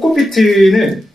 코코피트는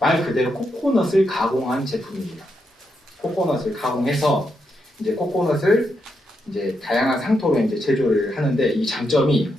말 그대로 코코넛을 가공한 제품입니다. 코코넛을 가공해서 이제 코코넛을 이제 다양한 상토로 이제 제조를 하는데 이 장점이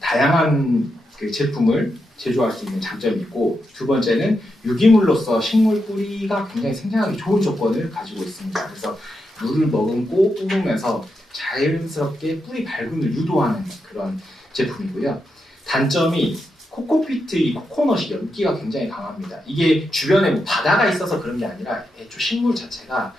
다양한 그 제품을 제조할 수 있는 장점이 있고 두 번째는 유기물로서 식물 뿌리가 굉장히 생장하기 좋은 조건을 가지고 있습니다. 그래서 물을 머금고 뿜으면서 자연스럽게 뿌리 발근을 유도하는 그런 제품이고요. 단점이 코코피트 이 코코넛이 연기가 굉장히 강합니다. 이게 주변에 뭐 바다가 있어서 그런 게 아니라 애초 식물 자체가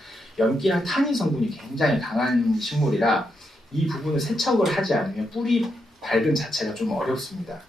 연기랑 탄닌 성분이 굉장히 강한 식물이라 이 부분을 세척을 하지 않으면 뿌리 발근 자체가 좀 어렵습니다.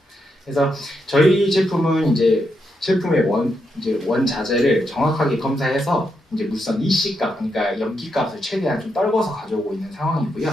그래서 저희 제품은 이제 제품의 원 이제 원 자재를 정확하게 검사해서 이제 물성 EC값 그러니까 연기값을 최대한 좀 떨궈서 가져오고 있는 상황이고요.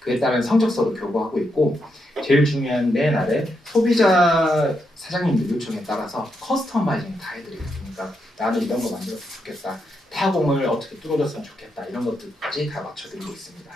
그에 따른 성적서도 교부하고 있고 제일 중요한 맨 아래 소비자 사장님들 요청에 따라서 커스터마이징 다 해드려요. 그러니까 나는 이런 거 만들었으면 좋겠다. 타공을 어떻게 뚫어줬으면 좋겠다. 이런 것들까지 다 맞춰드리고 있습니다.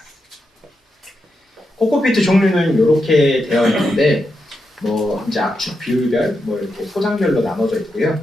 코코피트 종류는 이렇게 되어 있는데 뭐 이제 압축 비율별 뭐 이렇게 포장별로 나눠져 있고요.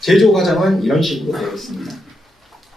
제조 과정은 이런 식으로 되어 있습니다.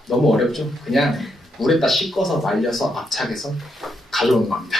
너무 어렵죠? 그냥 물에다 씻어서 말려서 압착해서 가져오는 겁니다.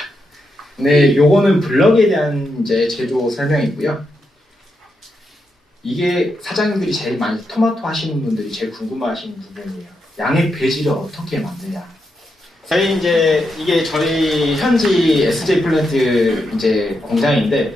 네, 요거는 블럭에 대한 이제 제조 설명이고요. 이게 사장님들이 제일 많이 토마토 하시는 분들이 제일 궁금해하시는 부분이에요. 양의 배지를 어떻게 만드냐. 저희 이제 이게 저희 현지 SJ 플랜트 이제 공장인데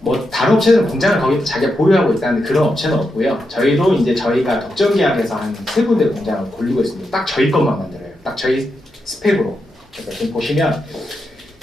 뭐 다른 업체는 공장을 거기 자기가 보유하고 있다는 그런 업체는 없고요. 저희도 이제 저희가 독점 계약에서 한 세 군데 공장을 돌리고 있습니다. 딱 저희 것만 만들어요. 딱 저희 스펙으로. 그래서 지금 보시면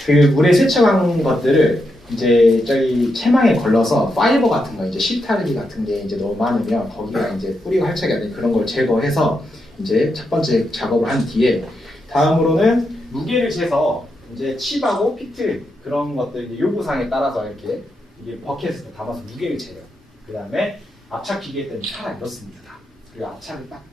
그 물에 세척한 것들을 이제 저희 채망에 걸러서 파이버 같은 거 이제 시타르기 같은 게 이제 너무 많으면 거기가 이제 뿌리가 활착이 안 되는 그런 걸 제거해서 이제 첫 번째 작업을 한 뒤에 다음으로는 무게를 재서 이제 칩하고 피트 그런 것들 요구사항에 따라서 이렇게 이게 버켓에 담아서 무게를 재요. 그 다음에 압착 기계에 때문에 차라 이렇습니다. 다. 그리고 압착을 딱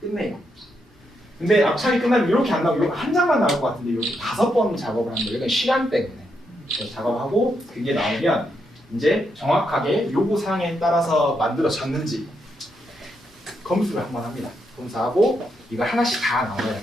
끝내요. 근데 압착이 끝나면 이렇게 안 나오고 이거 한 장만 나올 것 같은데 이렇게 다섯 번 작업을 하는 거예요. 이건 시간 때문에. 그래서 작업하고 그게 나오면 이제 정확하게 요구 사항에 따라서 만들어졌는지 검수를 한번 합니다. 검사하고 이걸 하나씩 다 나와요.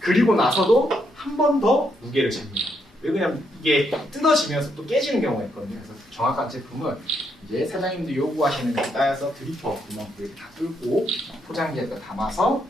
그리고 나서도 한 번 더 무게를 잽니다. 왜 그러냐면 이게 뜯어지면서 또 깨지는 경우가 있거든요. 그래서 정확한 제품은 이제 사장님들 요구하시는 데 따라서 드리퍼 구멍 이렇게 다 뚫고 포장지에다 담아서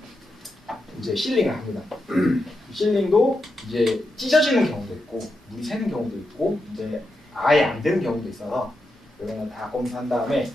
이제 실링을 합니다. 실링도 이제 찢어지는 경우도 있고 물이 새는 경우도 있고 이제 아예 안 되는 경우도 있어서 이거는 다 검사한 다음에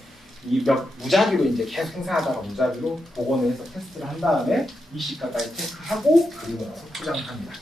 이 몇 무작위로 이제 계속 생산하다가 무작위로 복원을 해서 테스트를 한 다음에 이시가까지 테스트하고 그리고 나서 포장을 합니다.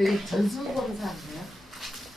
여기 전수 검사인데요.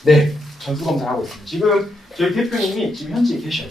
네, 전수 검사하고 있습니다. 지금 저희 대표님이 지금 현지에 계셔요.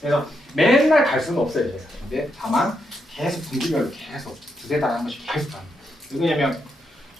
그래서 맨날 갈 수는 없어요. 제가. 근데 다만 계속 분기별로 계속 두세 달에 한 번씩 계속 갑니다. 왜냐면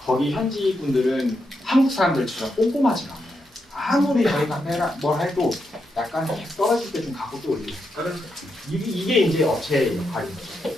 거기 현지 분들은 한국 사람들처럼 꼼꼼하지가 않아요. 아무리 저희가 해라 뭘 해도 약간 떨어질 때 좀 가고 또 올리고. 이게, 이게 이제 업체의 역할인 거죠.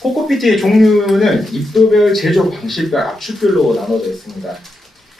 코코피트의 종류는 입도별, 제조 방식별, 압축별로 나눠져 있습니다.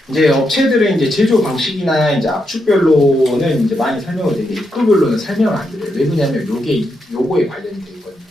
이제 업체들은 이제 제조 방식이나 이제 압축별로는 이제 많이 설명을 드리는데 입도별로는 설명을 안 드려요. 왜 그러냐면 요게 요거에 관련이 되어 있거든요.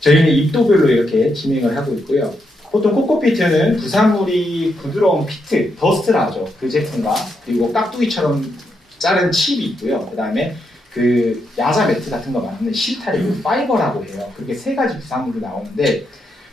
저희는 입도별로 이렇게 진행을 하고 있고요. 보통 코코피트는 부산물이 부드러운 피트, 더스트라 하죠. 그 제품과 그리고 깍두기처럼 자른 칩이 있고요. 그 다음에 그 야자 매트 같은 거 말하는 시타리 파이버라고 해요. 그렇게 세 가지 부산물로 나오는데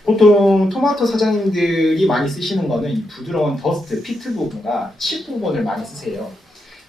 보통 토마토 사장님들이 많이 쓰시는 거는 이 부드러운 더스트, 피트 부분과 칩 부분을 많이 쓰세요.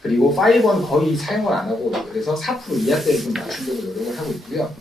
그리고 파이버는 거의 사용을 안 하고 그래서 4% 이하대를 좀 맞추려고 노력을 하고 있고요.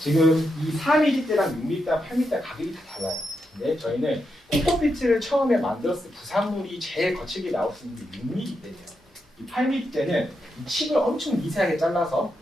지금 이 4mm대랑 6mm대랑 8mm대 가격이 다 달라요. 근데 저희는 코코피트를 처음에 만들었을 때 부산물이 제일 거칠게 나올 수 있는 게 6mm대예요. 이 8mm대는 이 칩을 엄청 미세하게 잘라서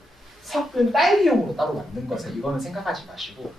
섞은 딸기용으로 따로 만든 것을 이거는 생각하지 마시고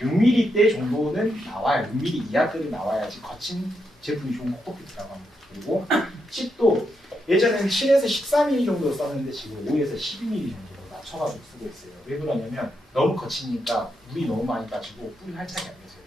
6mm대 정도는 나와요. 6mm 이하들이 나와야지 거친 제품이 좋은 코코피트라고 합니다. 그리고 칩도 예전에는 7에서 13mm 정도 썼는데 지금 5에서 12mm 정도로 낮춰가지고 쓰고 있어요. 왜 그러냐면 너무 거치니까 물이 너무 많이 빠지고 뿌리 활착이 안 돼서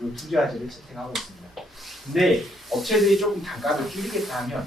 이두 가지를 채택하고 있습니다. 근데 업체들이 조금 단가를 줄이겠다 하면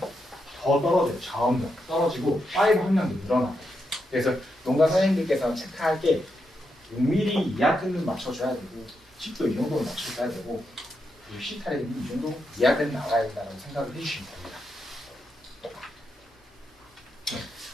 더 떨어져요. 점점 떨어지고 파이브 환경도 늘어나고. 그래서 농가 사장님들께서 체크할 게 6mm 이하 끈을 맞춰줘야 되고 10도 이 정도를 맞춰줘야 되고 그리고 시타레는 이 정도 이하끈 나와야 된다고 생각을 해주시면 됩니다.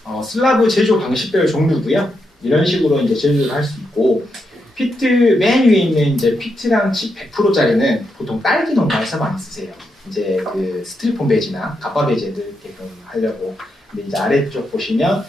어, 슬라브 제조 방식별 종류고요. 이런 식으로 이제 제조를 할 수 있고 피트 맨 위에 있는 이제 피트랑 칩 100%짜리는 보통 딸기 농가에서 많이 쓰세요. 이제 그 스티로폼 배지나 갑바 배지들 대금 하려고. 근데 이제 아래쪽 보시면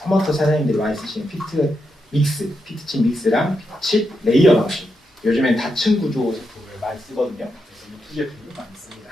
토마토 사장님들이 많이 쓰시는 피트 믹스, 피트칩 믹스랑 칩 레이어 방식. 요즘엔 다층 구조 제품을 많이 쓰거든요. 그래서 이두 제품을 많이 씁니다.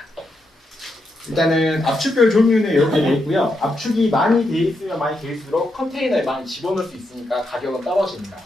일단은 압축별 종류는 이렇게 되어 있고요. 압축이 많이 되어 있으면 많이 될수록 컨테이너에 많이 집어넣을 수 있으니까 가격은 떨어집니다.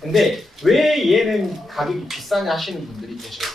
근데 왜 얘는 가격이 비싸냐 하시는 분들이 계셔요.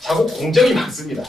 작업 공정이 많습니다.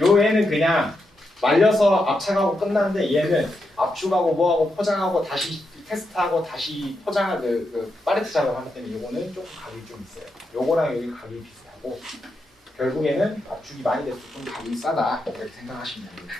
요 애는 그냥 말려서 압착하고 끝나는데 얘는 압축하고 뭐하고 포장하고 다시 테스트하고 다시 포장하고 그, 그 파레트 작업하기 때문에 요거는 조금 가격이 좀 있어요. 요거랑 여기 가격이 비슷하고 결국에는 압축이 많이 돼서 좀 가격이 싸다 이렇게 생각하시면 됩니다.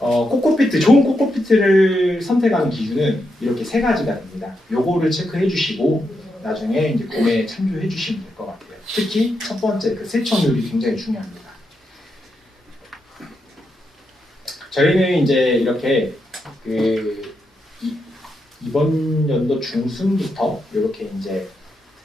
어, 코코피트 좋은 코코피트를 선택하는 기준은 이렇게 세 가지가 됩니다. 요거를 체크해 주시고 나중에 이제 구매에 참조해 주시면 될 것 같아요. 특히 첫 번째 그 세척률이 굉장히 중요합니다. 저희는 이제 이렇게 그 이, 이번 연도 중순부터 이렇게 이제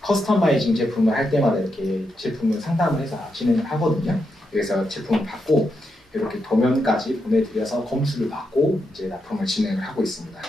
커스터마이징 제품을 할 때마다 이렇게 제품을 상담을 해서 진행을 하거든요. 그래서 제품을 받고 이렇게 도면까지 보내드려서 검수를 받고 이제 납품을 진행을 하고 있습니다.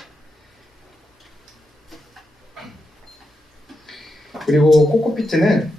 그리고 코코피트는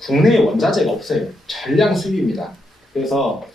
국내에 원자재가 없어요. 전량 수입입니다. 그래서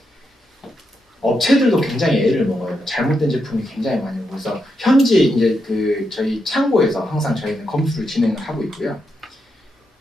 업체들도 굉장히 애를 먹어요. 잘못된 제품이 굉장히 많이 오고 그래서 현지 이제 그 저희 창고에서 항상 저희는 검수를 진행을 하고 있고요.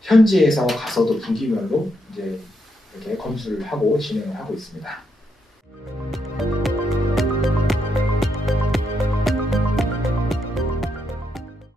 현지에서 가서도 분기별로 이제 이렇게 검수를 하고 진행을 하고 있습니다.